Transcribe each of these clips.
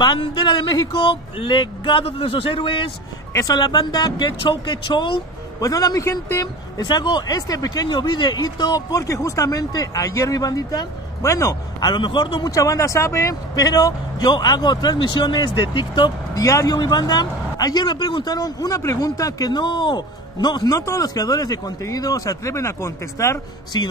Bandera de México, legado de nuestros héroes. Eso la banda, que show, que show. Pues nada, mi gente, les hago este pequeño videito porque justamente ayer mi bandita, bueno, a lo mejor no mucha banda sabe, pero yo hago transmisiones de TikTok diario, mi banda. Ayer me preguntaron una pregunta que no, no, no todos los creadores de contenido se atreven a contestar sin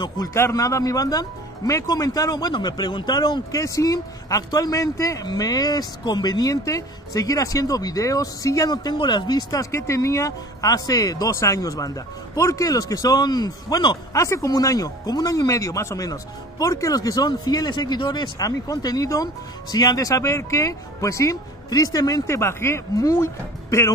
ocultar nada, mi banda me comentaron, bueno, me preguntaron que si actualmente me es conveniente seguir haciendo videos si ya no tengo las vistas que tenía hace dos años, banda. Porque los que son, bueno, hace como un año, como un año y medio más o menos. Porque los que son fieles seguidores a mi contenido, si han de saber que, pues sí, Tristemente bajé muy, pero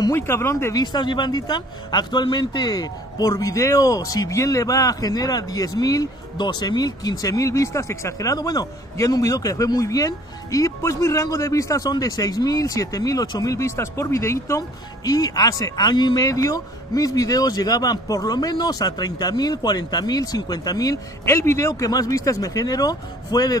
muy cabrón de vistas, mi bandita. Actualmente por video, si bien le va, genera 10 mil, 12 mil, 15 mil vistas, exagerado. Bueno, ya en un video que le fue muy bien. Y pues mi rango de vistas son de 6 mil, 7 mil, 8 mil vistas por videito. Y hace año y medio mis videos llegaban por lo menos a 30 mil, 40 mil, 50 mil. El video que más vistas me generó fue de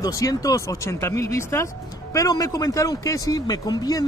280 mil vistas pero me comentaron que sí me conviene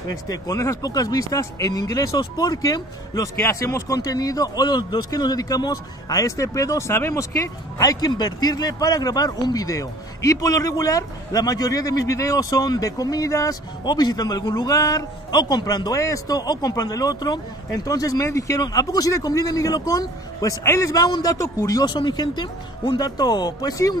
este, con esas pocas vistas en ingresos porque los que hacemos contenido o los, que nos dedicamos a este pedo sabemos que hay que invertirle para grabar un video. Y por lo regular, la mayoría de mis videos son de comidas o visitando algún lugar o comprando esto o comprando el otro. Entonces me dijeron, ¿a poco sí le conviene Miguel Ocon? Pues ahí les va un dato curioso, mi gente. Un dato, pues sí, un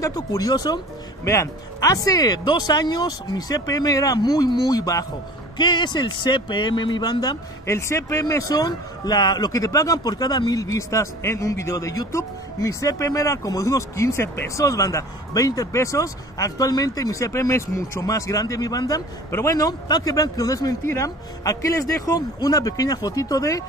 dato curioso. Vean, hace dos años mi CPM era muy, muy bajo. ¿Qué es el CPM, mi banda? El CPM son la, lo que te pagan por cada mil vistas en un video de YouTube. Mi CPM era como de unos 15 pesos, banda. 20 pesos. Actualmente mi CPM es mucho más grande, mi banda. Pero bueno, para que vean que no es mentira, aquí les dejo una pequeña fotito de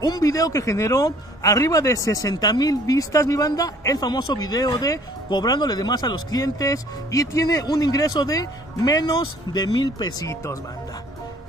un video que generó arriba de 60 mil vistas, mi banda. El famoso video de cobrándole de más a los clientes y tiene un ingreso de menos de mil pesitos, banda.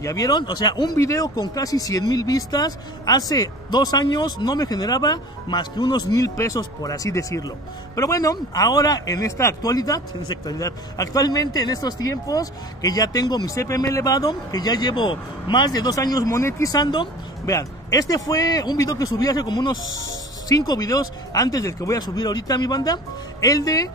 ¿Ya vieron? O sea, un video con casi 100 mil vistas hace dos años no me generaba más que unos mil pesos, por así decirlo. Pero bueno, ahora en esta actualidad, en esta actualidad, actualmente en estos tiempos que ya tengo mi CPM elevado, que ya llevo más de dos años monetizando, vean, este fue un video que subí hace como unos cinco videos antes del que voy a subir ahorita mi banda. El de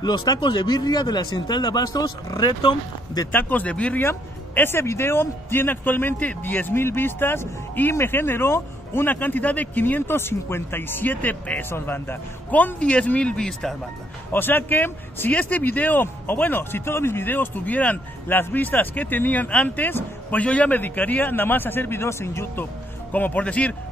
los tacos de birria de la central de abastos, reto de tacos de birria. Ese video tiene actualmente 10.000 vistas y me generó una cantidad de 557 pesos, banda. Con 10.000 vistas, banda. O sea que si este video, o bueno, si todos mis videos tuvieran las vistas que tenían antes, pues yo ya me dedicaría nada más a hacer videos en YouTube. Como por decir,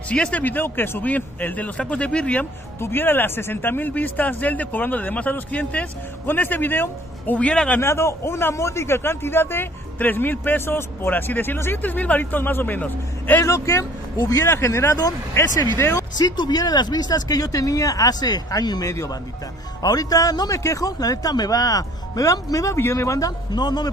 si este video que subí, el de los tacos de Birriam, tuviera las 60 mil vistas del de cobrando de más a los clientes, con este video hubiera ganado una módica cantidad de 3 mil pesos, por así decirlo, sí, 3 mil varitos más o menos. Es lo que hubiera generado ese video si tuviera las vistas que yo tenía hace año y medio, bandita. Ahorita no me quejo, la neta me va, me va, me va bien, mi banda, no, no me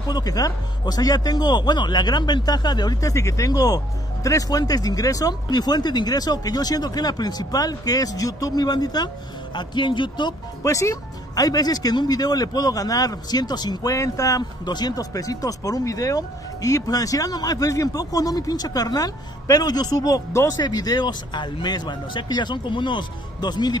puedo quejar. O sea, ya tengo, bueno, la gran ventaja de ahorita es de que tengo tres fuentes de ingreso. Mi fuente de ingreso, que yo siento que es la principal, que es YouTube, mi bandita. Aquí en YouTube, pues sí, hay veces que en un video le puedo ganar 150, 200 pesitos por un video. Y pues a decir, ah, no más, pues es bien poco, no mi pinche carnal. Pero yo subo 12 videos al mes, banda. O sea que ya son como unos dos mil y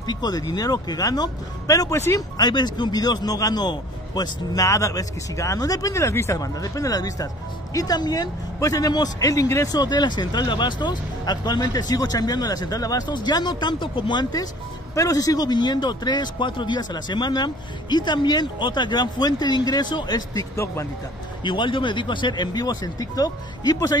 pico de dinero que gano. Pero pues sí, hay veces que un video no gano pues nada, ves que si gano, depende de las vistas, banda, depende de las vistas. Y también, pues tenemos el ingreso de la central de abastos. Actualmente sigo chambeando en la central de abastos, ya no tanto como antes, pero sí sigo viniendo 3, 4 días a la semana. Y también otra gran fuente de ingreso es TikTok, bandita. Igual yo me dedico a hacer en vivos en TikTok y pues ahí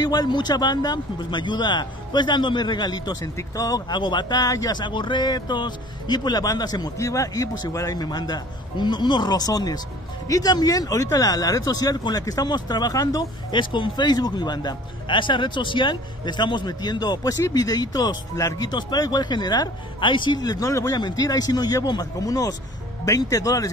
igual mucha banda pues me ayuda pues dándome regalitos en TikTok, hago batallas, hago retos y pues la banda se motiva y pues igual ahí me manda unos rozones. Y también ahorita la, red social con la que estamos trabajando es con Facebook, mi banda. A esa red social le estamos metiendo, pues sí, videitos larguitos para igual generar. Ahí sí, no les voy a mentir, ahí sí no llevo más como unos 20 dólares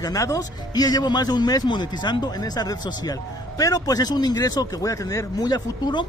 ganados y ya llevo más de un mes monetizando en esa red social. Pero pues es un ingreso que voy a tener muy a futuro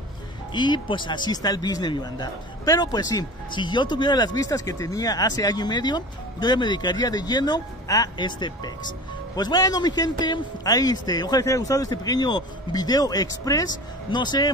y pues así está el business, mi banda. Pero pues sí, si yo tuviera las vistas que tenía hace año y medio, yo me dedicaría de lleno a este PEX. Pues bueno, mi gente, ahí este, ojalá que haya gustado este pequeño video express. No sé,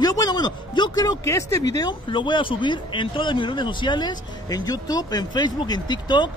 yo, bueno, bueno, yo creo que este video lo voy a subir en todas mis redes sociales, en YouTube, en Facebook, en TikTok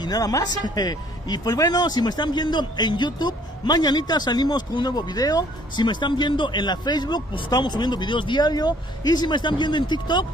y nada más. y pues bueno, si me están viendo en YouTube, mañanita salimos con un nuevo video. Si me están viendo en la Facebook, pues estamos subiendo videos diario. Y si me están viendo en TikTok,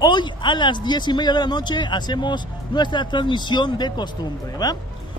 hoy a las 10 y media de la noche hacemos nuestra transmisión de costumbre, ¿va?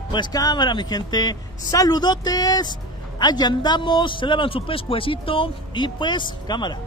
Pues cámara, mi gente, saludotes, allá andamos, se lavan su pescuecito. Y pues cámara.